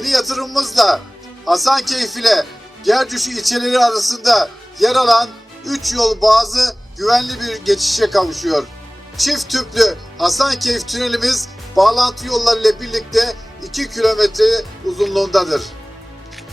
Yeni yatırımımızla Hasankeyf ile Gercüşü ilçeleri arasında yer alan 3 yol bazı güvenli bir geçişe kavuşuyor. Çift tüplü Hasankeyf tünelimiz bağlantı yolları ile birlikte 2 kilometre uzunluğundadır.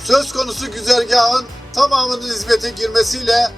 Söz konusu güzergahın tamamının hizmete girmesiyle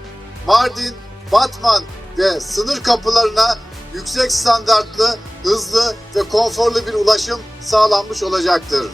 Mardin, Batman ve sınır kapılarına yüksek standartlı, hızlı ve konforlu bir ulaşım sağlanmış olacaktır.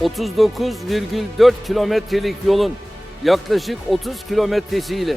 39,4 kilometrelik yolun yaklaşık 30 kilometresiyle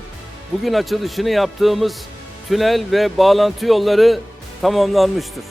bugün açılışını yaptığımız tünel ve bağlantı yolları tamamlanmıştır.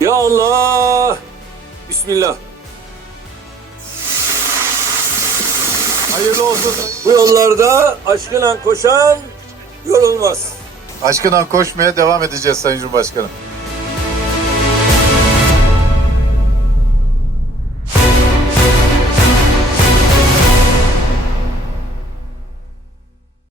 Ya Allah! Bismillah. Hayırlı olsun. Bu yollarda aşkına koşan yorulmaz. Aşkına koşmaya devam edeceğiz Sayın Cumhurbaşkanım.